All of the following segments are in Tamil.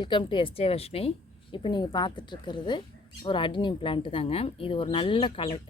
வெல்கம் டு எஸ்டே வஷ்ணி இப்போ நீங்கள் பார்த்துட்ருக்கிறது ஒரு அடினியம் பிளான்ட்டு தாங்க. இது ஒரு நல்ல கலர்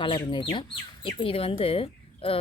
கலருங்க இது. இப்போ இது வந்து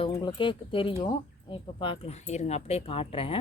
உங்களுக்கே தெரியும். இப்போ பார்க்கலாம் இருங்க அப்படியே காட்டுறேன்.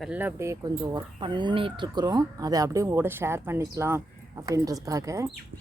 வெள்ளை அப்படியே கொஞ்சம் ஒர்க் பண்ணிகிட்ருக்குறோம் அதை அப்படியே உங்களோட ஷேர் பண்ணிக்கலாம் அப்படின்றதுக்காக.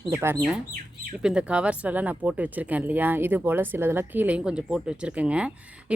இந்த பாருங்கள் இப்போ இந்த கவர்ஸ்லலாம் நான் போட்டு வச்சுருக்கேன் இல்லையா? இது போல் சிலதெல்லாம் கீழேயும் கொஞ்சம் போட்டு வச்சுருக்கேங்க.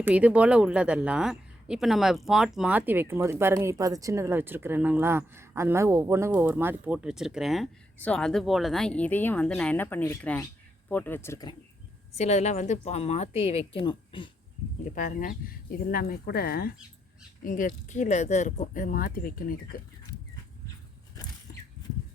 இப்போ இது போல் உள்ளதெல்லாம் இப்போ நம்ம பாட் மாற்றி வைக்கும்போது பாருங்கள் இப்போ அது சின்னதில் வச்சுருக்குறேனுங்களா அது மாதிரி ஒவ்வொன்றுக்கும் ஒவ்வொரு மாதிரி போட்டு வச்சுருக்கிறேன். ஸோ அது போல் தான் இதையும் வந்து நான் என்ன பண்ணியிருக்கிறேன் போட்டு வச்சுருக்கிறேன். சிலதெல்லாம் வந்து பா மாற்றி வைக்கணும். இங்கே பாருங்கள் இது எல்லாமே கூட இங்கே கீழே இதாக இருக்கும். இது மாற்றி வைக்கணும் இதுக்கு.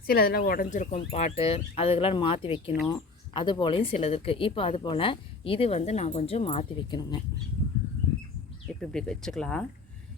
சில இதெல்லாம் உடஞ்சிருக்கும் பாட்டு அதுக்கெல்லாம் மாற்றி வைக்கணும். அது போலையும் சிலது இருக்குது இப்போ அது போல் இது வந்து நான் கொஞ்சம் மாற்றி வைக்கணுங்க. இப்போ இப்படி வச்சுக்கலாம்.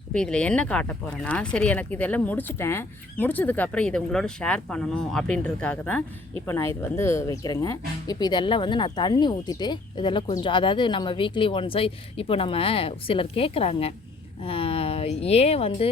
இப்போ இதில் என்ன காட்ட போகிறேன்னா சரி எனக்கு இதெல்லாம் முடிச்சிட்டேன். முடிச்சதுக்கப்புறம் இதை உங்களோட ஷேர் பண்ணணும் அப்படின்றதுக்காக தான் இப்போ நான் இது வந்து வைக்கிறேங்க. இப்போ இதெல்லாம் வந்து நான் தண்ணி ஊற்றிட்டு இதெல்லாம் கொஞ்சம் அதாவது நம்ம வீக்லி ஒன்ஸாக இப்போ நம்ம சிலர் கேட்குறாங்க ஏன் வந்து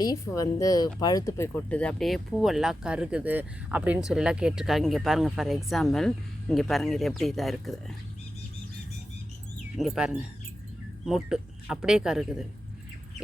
லீஃப் வந்து பழுத்து போய் கொட்டுது அப்படியே பூவெல்லாம் கருகுது அப்படின்னு சொல்லிலாம் கேட்டிருக்காங்க. இங்கே பாருங்கள் ஃபார் எக்ஸாம்பிள் இங்கே பாருங்கள் இது எப்படி இதாக இருக்குது. இங்கே பாருங்கள் முட்டு. அப்படியே கருகுது.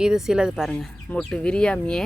இது சிலது பாருங்கள் மொட்டு விரியாமையே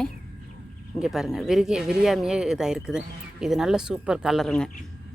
இங்கே பாருங்கள் விரிகி விரியாமையே இதாக இருக்குது இது நல்ல சூப்பர் கலருங்க.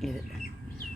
இது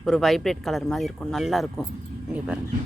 ஒரு வைப்ரேட் கலர் மாதிரி இருக்கும். நல்லா இருக்கும். இங்கே பாருங்கள்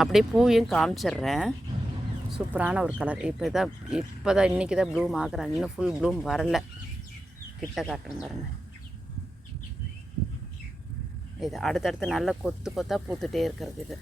அப்படியே பூவையும் காமிச்சிடுறேன். சூப்பரான ஒரு கலர். இப்போ தான் இப்போ தான் இன்றைக்கி தான் ப்ளூம் ஆகுறாங்க. இன்னும் ஃபுல் ப்ளூம் வரல. கிட்ட காட்டுறேன் பாருங்கள் இது அடுத்தடுத்து நல்லா கொத்து கொத்தாக பூத்துட்டே இருக்கிறது இது.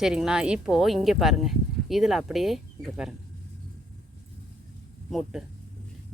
சரிங்களா? இப்போது இங்கே பாருங்கள் இதில் அப்படியே இங்கே பாருங்கள் முட்டு.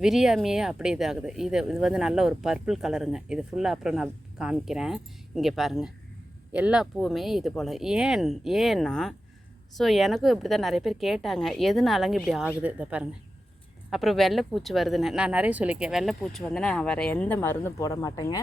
விரியாமையே அப்படியே இதாகுது. இது இது வந்து நல்ல ஒரு பர்பிள் கலருங்க இது ஃபுல்லாக அப்புறம் நான் காமிக்கிறேன். இங்கே பாருங்கள் எல்லா பூவுமே இது போல். ஏன் ஏன்னா ஸோ எனக்கும் இப்படி தான் நிறைய பேர் கேட்டாங்க. எதுனாலங்க இப்படி ஆகுது? இதை பாருங்கள் அப்புறம் வெள்ளைப்பூச்சி வருதுன்னு. நான் நிறைய சொல்லியிருக்கேன். வெள்ளைப்பூச்சி வந்து நான் வேறு எந்த மருந்தும் போட மாட்டேங்க.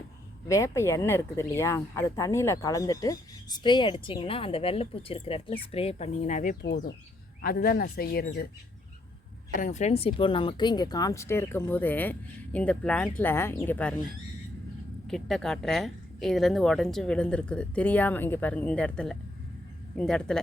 வேப்ப எண்ணெய் இருக்குது இல்லையா அதை தண்ணியில் கலந்துட்டு ஸ்ப்ரே அடிச்சிங்கன்னா அந்த வெள்ளைப்பூச்சி இருக்கிற இடத்துல ஸ்ப்ரே பண்ணிங்கனாவே போதும். அதுதான் நான் செய்கிறது பாருங்க ஃப்ரெண்ட்ஸ் இப்போ நமக்கு இங்கே காமிச்சிட்டே இருக்கும்போது இந்த பிளான்ட்டில் இங்கே பாருங்கள் கிட்ட காட்டுற இதுலேருந்து உடஞ்சி விழுந்துருக்குது. தெரியாமல் இங்கே பாருங்கள் இந்த இடத்துல இந்த இடத்துல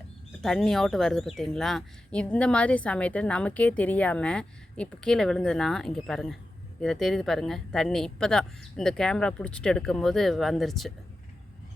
தண்ணியோட்டு வருது பார்த்தீங்களா? இந்த மாதிரி சமயத்தில் நமக்கே தெரியாமல் இப்போ கீழே விழுந்ததுன்னா இங்கே பாருங்கள் இதை தெரியுது பாருங்கள் தண்ணி இப்போ தான் இந்த கேமரா பிடிச்சிட்டு எடுக்கும்போது வந்துருச்சு.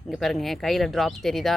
இங்கே பாருங்கள் என் கையில் ட்ராப் தெரியுதா?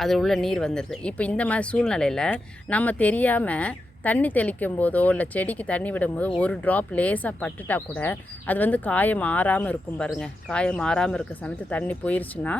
அதில் உள்ள நீர் வந்துடுது இப்போ இந்த மாதிரி சூழ்நிலையில் நம்ம தெரியாமல் தண்ணி தெளிக்கும் போதோ இல்லை செடிக்கு தண்ணி விடும்போதோ ஒரு ட்ராப் லேசாக பட்டுட்டா கூட அது வந்து காயம் ஆறாமல் இருக்கும் பாருங்கள் காயம் ஆறாமல் இருக்க சமயத்தில் தண்ணி போயிருச்சுன்னா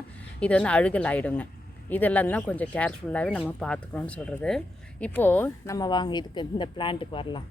இது வந்து அழுகல் ஆகிடுங்க இதெல்லாம் தான் கொஞ்சம் கேர்ஃபுல்லாகவே நம்ம பார்த்துக்கணும்னு சொல்கிறது இப்போது நம்ம வாங்க இதுக்கு இந்த பிளான்ட்டுக்கு வரலாம்.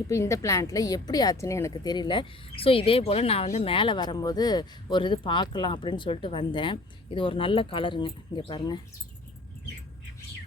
இப்போ இந்த பிளான்ட்டில் எப்படி ஆச்சுன்னு எனக்கு தெரியல. ஸோ இதே போல் நான் வந்து மேலே வரும்போது ஒரு இது பார்க்கலாம் அப்படின்னு சொல்லிட்டு வந்தேன். இது ஒரு நல்ல கலருங்க இங்கே பாருங்கள்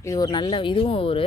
இது ஒரு நல்ல இதுவும் ஒரு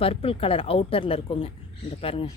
பர்பிள் கலர் அவுட்டரில் இருக்குங்க. இந்த பாருங்கள்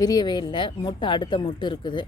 விரியவே இல்லை. மொட்டு அடுத்த மொட்டு இருக்குது.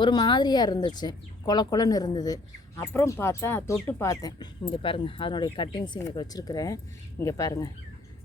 ஒரு மாதிரியாக இருந்துச்சு. கொல கொலன்னு இருந்தது. அப்புறம் பார்த்தா தொட்டு பார்த்தேன். இங்கே பாருங்கள் அதனுடைய கட்டிங்ஸ் இங்கே வச்சுருக்கிறேன். இங்கே பாருங்கள்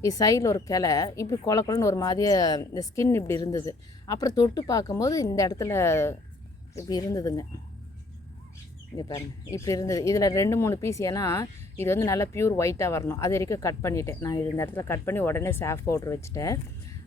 இது சைடில் ஒரு கிளை இப்படி கொல கொலன்னு ஒரு மாதிரியே இந்த ஸ்கின் இப்படி இருந்தது. அப்புறம் தொட்டு பார்க்கும்போது இந்த இடத்துல இப்படி இருந்ததுங்க. இங்கே பாருங்கள் இப்படி இருந்தது. இதில் ரெண்டு மூணு பீஸ் ஏன்னா இது வந்து நல்லா பியூர் ஒயிட்டாக வரணும். அது வரைக்கும் கட் பண்ணிட்டேன். நான் இது இந்த இடத்துல கட் பண்ணி உடனே சாஃப் பவுட்ரு வச்சுட்டேன்.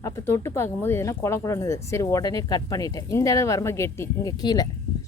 அப்போ தொட்டு பார்க்கும்போது எதுனா கொல கொலன்னுது. சரி உடனே கட் பண்ணிட்டேன். இந்த இடம் வரும்போது கெட்டி. இங்கே கீழே.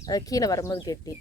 அது கீழே வரும்போது கெட்டி.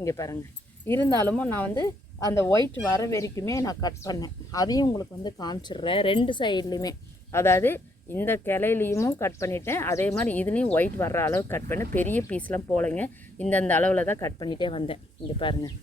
இங்கே பாருங்கள் இருந்தாலும் நான் வந்து அந்த ஒயிட் வர வரைக்குமே நான் கட் பண்ணேன். அதையும் உங்களுக்கு வந்து காமிச்சிடுறேன். ரெண்டு சைட்லேயுமே அதாவது இந்த கிளையிலையும் கட் பண்ணிட்டேன். அதே மாதிரி இதுலேயும் ஒயிட் வர்ற அளவு கட் பண்ணேன். பெரிய பீஸ்லாம் போகலைங்க இந்தந்த அளவில் தான் கட் பண்ணிகிட்டே வந்தேன். இங்கே பாருங்கள்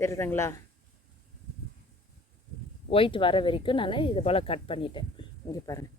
தெரியுதுங்களா? ஒயிட் வர வரைக்கும் நான் இது போல் கட் பண்ணிட்டேன். இங்கே பாருங்கள்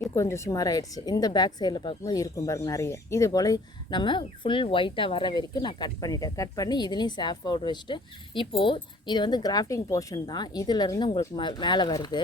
இது கொஞ்சம் சுமாராகிடுச்சு இந்த பேக் சைடில் பார்க்கும்போது இருக்கும் பாருங்க நிறைய. இது போல் நம்ம ஃபுல் ஒயிட்டாக வர வரைக்கும் நான் கட் பண்ணிட்டேன். கட் பண்ணி இதுலேயும் சேஃப் பவுடர் வச்சுட்டு இப்போது இது வந்து கிராஃப்டிங் போர்ஷன் தான். இதிலேருந்து உங்களுக்கு ம மேலே வருது.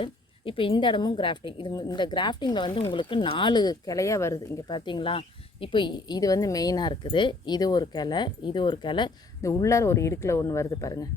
இப்போ இந்த இடமும் கிராஃப்டிங் இது இந்த கிராஃப்டிங்கில் வந்து உங்களுக்கு நாலு கிளையாக வருது. இங்கே பார்த்தீங்களா? இப்போ இது வந்து மெயினாக இருக்குது. இது ஒரு கிளை இது ஒரு கிளை. இந்த உள்ளார ஒரு இடுக்கில் ஒன்று வருது பாருங்கள்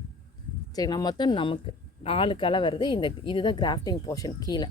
சரிங்களா? மொத்தம் நமக்கு நாலு கிளை வருது. இந்த இதுதான் கிராஃப்டிங் போர்ஷன் கீழே.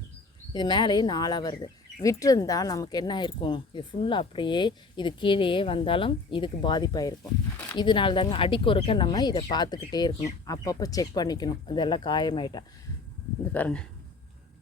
இது மேலேயே நாலாக வருது. விட்டுருந்தா நமக்கு என்ன ஆயிருக்கும்? இது ஃபுல்லாக அப்படியே இது கீழேயே வந்தாலும் இதுக்கு பாதிப்பாயிருக்கும். இதனால தாங்க அடிக்கொருக்க நம்ம இதை பார்த்துக்கிட்டே இருக்கணும். அப்பப்போ செக் பண்ணிக்கணும். இதெல்லாம் காயமாயிட்டா. இது பாருங்க.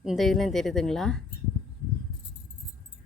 இந்த இதுலேயும் தெரியுதுங்களா?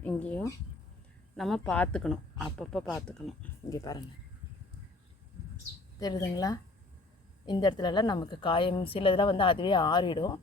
இங்கேயும் நம்ம பார்த்துக்கணும். அப்பப்போ பார்த்துக்கணும். இங்கே பாருங்கள் தெரியுதுங்களா? இந்த இடத்துலலாம் நமக்கு காயம் சிலதெல்லாம் வந்து அதுவே ஆறிடும்.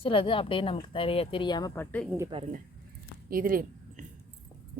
சிலது அப்படியே நமக்கு தெரிய தெரியாமல் பட்டு இங்கே பாருங்கள் இதுலேயும்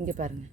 இங்கே பாருங்கள்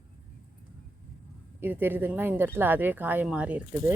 இது தெரியுதுங்களா? இந்த இடத்துல அதுவே காயம் மாறி இருக்குது.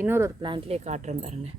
இன்னொரு ஒரு பிளான்ட்லேயே காட்டுறேன் பாருங்கள்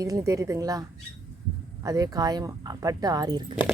இதுலேயும் தெரியுதுங்களா? அதே காயம் பட்டு ஆறி இருக்குது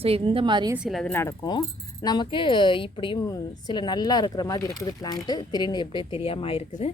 ஸோ இந்த மாதிரியும் சிலது நடக்கும். நமக்கு இப்படியும் சில நல்லா இருக்கிற மாதிரி இருக்குது பிளான்ட்டு திடீர்னு எப்படியே தெரியாமல் இருக்குது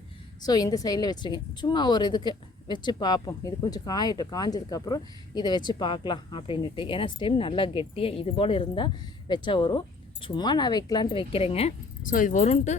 ஸோ இந்த சைடில் வச்சுருங்க சும்மா ஒரு இதுக்கு வச்சு பார்ப்போம். இது கொஞ்சம் காயட்டும் காஞ்சதுக்கப்புறம் இதை வச்சு பார்க்கலாம் அப்படின்ட்டு ஏன்னா ஸ்டெம் நல்லா கெட்டியாக இது போல் இருந்தால் வச்சா வரும் சும்மா நான் வைக்கலான்ட்டு வைக்கிறேங்க. ஸோ இது வரும்ன்ட்டு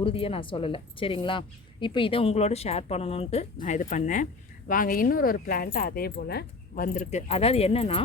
உறுதியாக நான் சொல்லலை. சரிங்களா? இப்போ இதை உங்களோட ஷேர் பண்ணணுன்ட்டு நான் இது பண்ணேன். வாங்க இன்னொரு ஒரு பிளான்ட் அதே போல் வந்திருக்கு. அதாவது என்னென்னா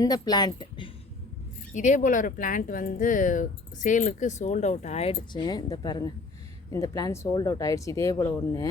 இந்த பிளான்ட் இதே போல் ஒரு பிளான்ட் வந்து சேலுக்கு சோல்ட் அவுட் ஆகிடுச்சு இந்த பாருங்கள் இந்த பிளான்ட் சோல்ட் அவுட் ஆகிடுச்சு இதே போல் ஒன்று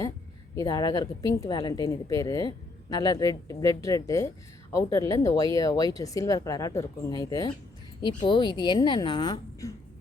இது அழகாக இருக்குது பிங்க் வேலண்டைன் இது பேர். நல்லா ரெட் பிளட் ரெட்டு அவுட்டரில் இந்த ஒய் ஒயிட் சில்வர் கலராட்டும் இருக்குங்க இது. இப்போது இது என்னென்னா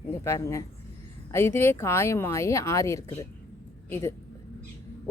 இங்கே பாருங்கள் இதுவே காயமாகி ஆறி இருக்குது. இது.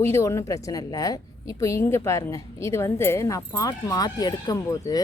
இது ஒன்றும் பிரச்சனை இல்லை. இப்போ இங்கே பாருங்கள் இது வந்து நான் பாட் மாற்றி எடுக்கும்போது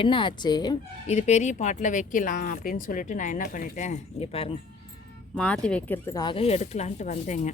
என்ன ஆச்சு? இது பெரிய பாட்டில் வைக்கலாம் அப்படின்னு சொல்லிட்டு நான் என்ன பண்ணிட்டேன்? இங்கே பாருங்கள் மாற்றி வைக்கிறதுக்காக எடுக்கலான்ட்டு வந்தேங்க.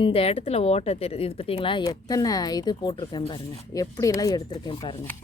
இந்த இடத்துல ஓட்டை தெரியுது இது பார்த்தீங்களா? எத்தனை இது போட்டிருக்கேன் பாருங்கள் எப்படியெல்லாம் எடுத்திருக்கேன் பாருங்கள்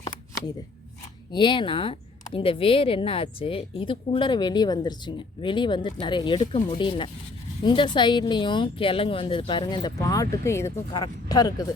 இது. ஏன்னா இந்த வேர் என்ன ஆச்சு? இதுக்குள்ளே வெளியே வந்துருச்சுங்க. வெளியே வந்துட்டு நிறைய எடுக்க முடியல. இந்த சைட்லேயும் கிழங்கு வந்தது பாருங்கள் இந்த பாட்டுக்கு இதுக்கும் கரெக்டாக இருக்குது.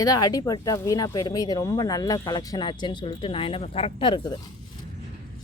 ஏதோ அடிபட்டால் வீணாக போயிடுமே. இது ரொம்ப நல்ல கலெக்ஷன் ஆச்சுன்னு சொல்லிட்டு நான் என்ன கரெக்டாக இருக்குது.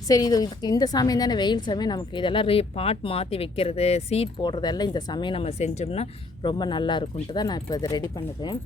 சரி இது இதுக்கு இந்த சமயம் தானே வெயில் சமயம் நமக்கு இதெல்லாம் ரீ பாட் மாற்றி வைக்கிறது சீட் போடுறதெல்லாம் இந்த சமயம் நம்ம செஞ்சோம்னா ரொம்ப நல்லா இருக்கும்ட்டு தான் நான் இப்போ இதை ரெடி பண்ணுவேன்.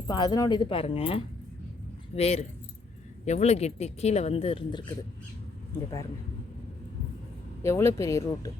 இப்போ அதனோட இது பாருங்கள் வேறு எவ்வளோ கெட்டி கீழே வந்து இருந்திருக்குது. இங்கே பாருங்கள் எவ்வளோ பெரிய ரூட்டு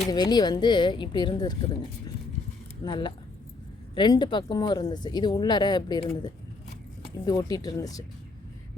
இது வெளியே வந்து இப்படி இருந்து இருக்குதுங்க நல்லா. ரெண்டு பக்கமும் இருந்துச்சு. இது உள்ளார இப்படி இருந்தது. இப்படி ஒட்டிகிட்டு இருந்துச்சு.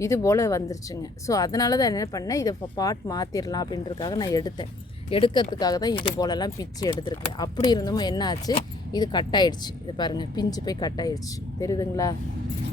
இது போல் வந்துருச்சுங்க. ஸோ அதனால தான் என்ன பண்ணேன் இதை பாட் மாற்றிடலாம் அப்படின்றதுக்காக நான் எடுத்தேன். எடுக்கிறதுக்காக தான் இது போலலாம் பிச்சு எடுத்துருக்கேன். அப்படி இருந்தும் என்ன ஆச்சு இது கட் ஆயிடுச்சு இது பாருங்கள் பிஞ்சு போய் கட் ஆயிடுச்சு தெரியுதுங்களா?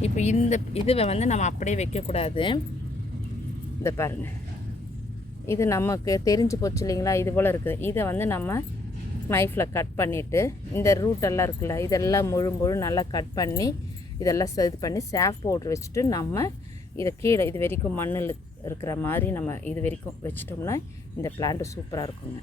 இப்போ இந்த இதுவை வந்து நம்ம அப்படியே வைக்கக்கூடாது. இதை பாருங்கள் இது நமக்கு தெரிஞ்சு போச்சு இல்லைங்களா? இது போல் இருக்குது. இதை வந்து நம்ம நைஃப்பில் கட் பண்ணிவிட்டு இந்த ரூட்டெல்லாம் இருக்குல்ல இதெல்லாம் முழு முழு நல்லா கட் பண்ணி இதெல்லாம் இது பண்ணி சேஃப் பவுட்ரு வச்சுட்டு நம்ம இதை கீழே இது வரைக்கும் மண்ணில் இருக்கிற மாதிரி நம்ம இது வரைக்கும் வச்சிட்டோம்னா இந்த பிளான்ட்டு சூப்பராக இருக்குங்க.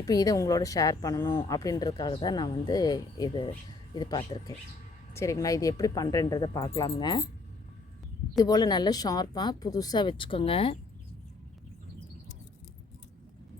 இப்போ இதை உங்களோட ஷேர் பண்ணணும் அப்படின்றதுக்காக தான் நான் வந்து இது இது பார்த்துருக்கேன். சரிங்களா? இது எப்படி பண்ணுறேன்றதை பார்க்கலாமுங்க. இது போல் நல்லா ஷார்ப்பாக புதுசாக வச்சுக்கோங்க.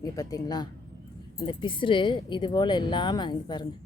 இது பார்த்தீங்களா? அந்த பிசுறு இது போல் இல்லாமல் இங்கே பாருங்கள்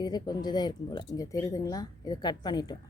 இதில் கொஞ்சம் தான் இருக்கும் போல். இங்கே தெரியுதுங்களா? இதை கட் பண்ணிட்டோம்.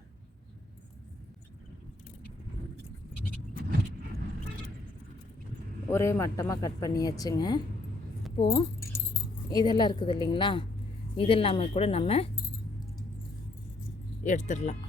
ஒரே மட்டமாக கட் பண்ணியாச்சுங்க. இப்போது இதெல்லாம் இருக்குது இல்லைங்களா? இதெல்லாமே கூட நம்ம எடுத்துடலாம்.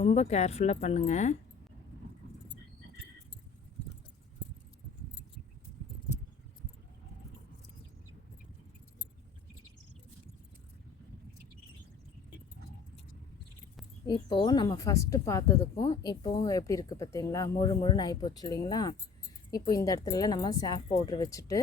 ரொம்ப கேர்ஃபுல்லாக பண்ணுங்கள் இப்போது நம்ம ஃபஸ்ட்டு பார்த்ததுக்கும் இப்போவும் எப்படி இருக்குது பார்த்தீங்களா? முழு முழுன்னு ஆகிப்போச்சு இல்லைங்களா? இப்போ இந்த இடத்துலலாம் நம்ம சேஃப் பவுட்ரு வச்சுட்டு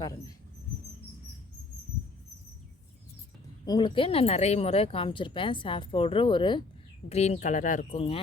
பாருங்கள் உங்களுக்கு நான் நிறைய முறை காமிச்சிருப்பேன். சாஃப் பவுட்ரு ஒரு க்ரீன் கலராக இருக்குங்க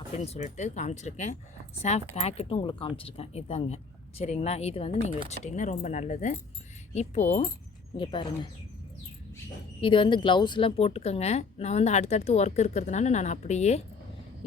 அப்படின்னு சொல்லிட்டு காமிச்சிருக்கேன். சாஃப் பேக்கெட்டும் உங்களுக்கு காமிச்சிருக்கேன். இதாங்க. சரிங்களா? இது வந்து நீங்கள் வச்சுட்டிங்கன்னா ரொம்ப நல்லது. இப்போது இங்கே பாருங்கள் இது வந்து க்ளவுஸ்லாம் போட்டுக்கோங்க. நான் வந்து அடுத்தடுத்து ஒர்க் இருக்கிறதுனால நான் அப்படியே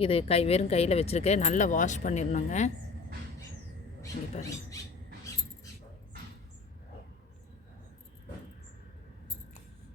இது கை வெறும் கையில் வச்சுருக்கேன். நல்லா வாஷ் பண்ணிடணுங்க. இங்கே பாருங்கள்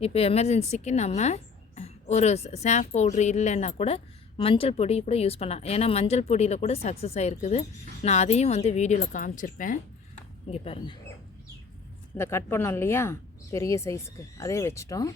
இப்போ எமர்ஜென்சிக்கு நம்ம ஒரு சேஃப் பவுட்ரு இல்லைன்னா கூட மஞ்சள் பொடி கூட யூஸ் பண்ணலாம். ஏன்னா மஞ்சள் பொடியில் கூட சக்ஸஸ் ஆகிருக்குது நான் அதையும் வந்து வீடியோவில் காமிச்சிருப்பேன். இங்கே பாருங்கள் இந்த கட் பண்ணோம் இல்லையா? பெரிய சைஸுக்கு. அதே வச்சிட்டோம்.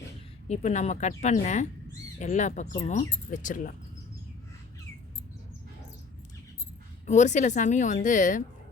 இப்போ நம்ம கட் பண்ண எல்லா பக்கமும் வச்சிடலாம். ஒரு சில சமயம் வந்து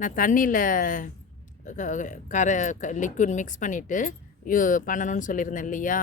நான் தண்ணியில் கரை லிக்விட் மிக்ஸ் பண்ணிவிட்டு பண்ணணும்னு சொல்லியிருந்தேன் இல்லையா?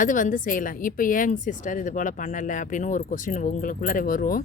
அது வந்து செய்யலாம். இப்போ ஏங்க சிஸ்டர் இது போல் பண்ணலை அப்படின்னு ஒரு கொஸ்டின் உங்களுக்குள்ளார வரும்.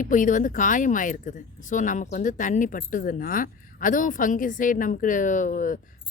இப்போ இது வந்து காயமாயிருக்குது. ஸோ நமக்கு வந்து தண்ணி பட்டுதுன்னா அதுவும் ஃபங்கிசைட் நமக்கு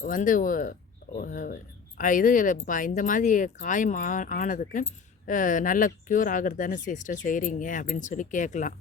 வந்து இது ப- இந்த மாதிரி காயம் ஆ- ஆனதுக்கு நல்ல க்யூர் ஆகிறது தானே சிஸ்டர் செய்கிறீங்க அப்படின்னு சொல்லி கேட்கலாம்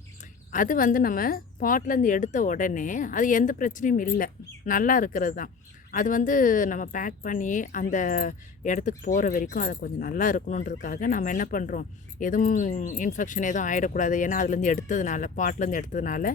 அது வந்து நம்ம பாட்லேருந்து எடுத்த உடனே அது எந்த பிரச்சனையும் இல்லை. நல்லா இருக்கிறது தான் அது வந்து நம்ம பேக் பண்ணி அந்த இடத்துக்கு போகிற வரைக்கும் அதை கொஞ்சம் நல்லா இருக்கணுன்றதுக்காக நம்ம என்ன பண்ணுறோம் எதுவும் இன்ஃபெக்ஷன் எதுவும் ஆகிடக்கூடாது ஏன்னா அதுலேருந்து எடுத்ததுனால பாட்லேருந்து எடுத்ததுனால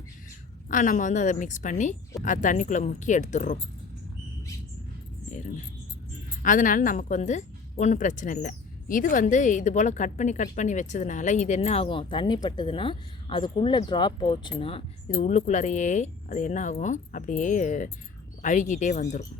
நம்ம வந்து அதை மிக்ஸ் பண்ணி அது தண்ணிக்குள்ளே முக்கி எடுத்துடுறோம். அதனால் நமக்கு வந்து ஒன்றும் பிரச்சனை இல்லை. இது வந்து இது போல் கட் பண்ணி கட் பண்ணி வச்சதுனால இது என்ன ஆகும்? தண்ணி பட்டுதுன்னா அதுக்குள்ளே ட்ராப் போச்சுன்னா இது உள்ளுக்குள்ளாரையே அது என்ன ஆகும்? அப்படியே அழுகிட்டே வந்துடும்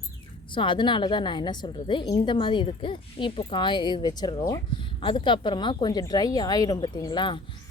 ஸோ அதனால தான் நான் என்ன சொல்கிறது இந்த மாதிரி இதுக்கு இப்போ காய் இது வச்சிடுறோம். அதுக்கப்புறமா கொஞ்சம் ட்ரை ஆகிடும் பார்த்தீங்களா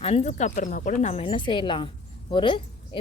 அதுக்கப்புறமா கூட நம்ம என்ன செய்யலாம்? ஒரு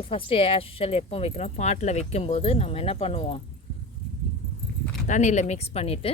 ஃபஸ்ட்டு ஆஷுவல் எப்போ வைக்கிறோம். பாட்டில் வைக்கும்போது நம்ம என்ன பண்ணுவோம்? தண்ணியில் மிக்ஸ் பண்ணிவிட்டு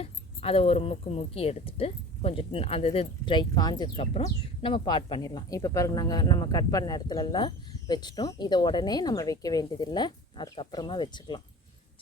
அதை ஒரு முக்கு முக்கி எடுத்துகிட்டு கொஞ்சம் அந்த இது ட்ரை காஞ்சதுக்கப்புறம் நம்ம பாட் பண்ணிடலாம். இப்போ பாருங்க நாங்கள் நம்ம கட் பண்ண இடத்துலலாம் வச்சுட்டோம். இதை உடனே நம்ம வைக்க வேண்டியதில்லை. அதுக்கப்புறமா வச்சுக்கலாம்.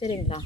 சரிங்களா?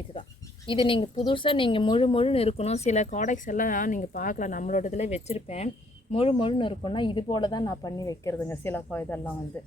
இதுதான். இது நீங்கள் புதுசாக நீங்கள் முழு முழுன்னு இருக்கணும். சில காடெக்ஸ் எல்லாம் நீங்கள் பார்க்கலாம் நம்மளோட இதில் வச்சுருப்பேன். முழு முழுன்னு இருக்கும்னா இது போல் தான் நான் பண்ணி வைக்கிறதுங்க. சில இதெல்லாம் வந்து.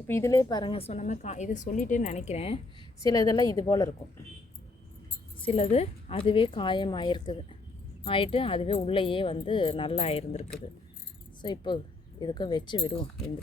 இப்போ இதிலே பாருங்கள் சொன்ன மாதிரி கா இது சொல்லிகிட்டே நினைக்கிறேன். சில இதெல்லாம் இது போல் இருக்கும். சிலது அதுவே காயமாயிருக்குது. ஆயிட்டு அதுவே உள்ளேயே வந்து நல்லா இருந்திருக்குது. ஸோ இப்போ இதுக்கும் வச்சு விடுவோம். இந்த